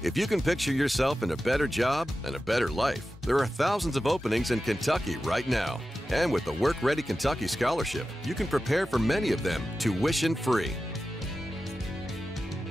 If you can picture yourself in a better job and a better life, there are thousands of openings in Kentucky right now. And with the Work Ready Kentucky Scholarship, you can prepare for many of them tuition free.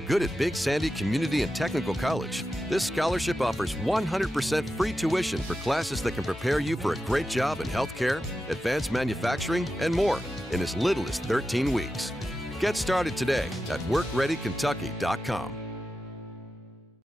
Good at Big Sandy Community and Technical College, this scholarship offers 100% free tuition for classes that can prepare you for a great job in healthcare, advanced manufacturing, and more in as little as 13 weeks. Get started today at WorkReadyKentucky.com.